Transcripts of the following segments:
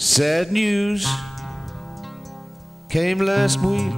Sad news came last week.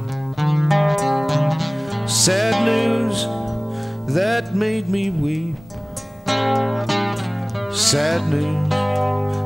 Sad news that made me weep. Sad news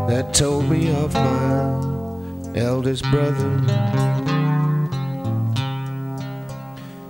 that told me of my eldest brother.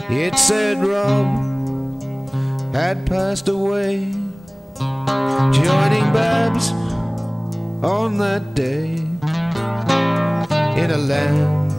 It said Bob had passed away, joining Babs on that day in a land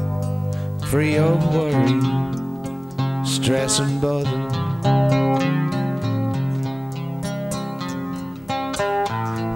free of worry, stress, and bother.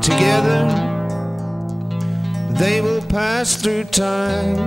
Together, they will pass through time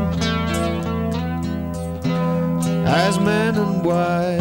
as man and wife,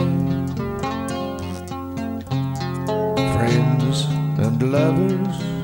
friends and lovers.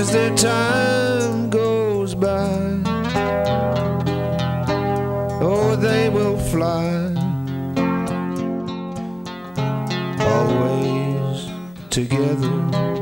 As their time goes by, oh, they will fly always together.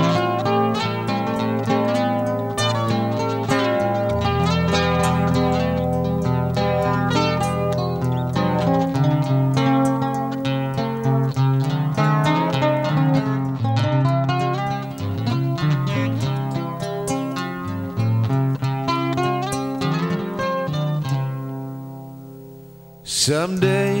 Someday,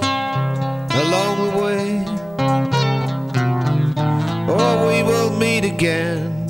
along the way, oh, we will meet again.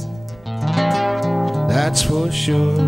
That's for sure,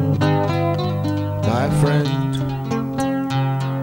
my friend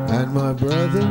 and my brother.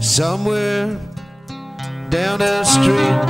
Somewhere down our street,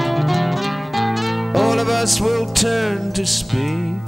all of us will turn to speak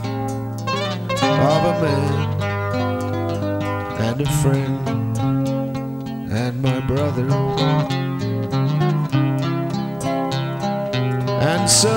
of a man and a friend and my brother. And so,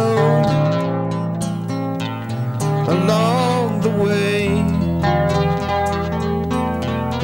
along the way,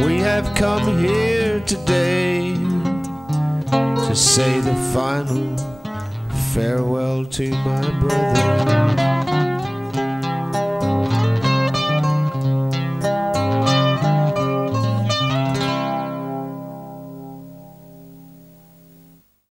we have come here today to say the final farewell to my brother.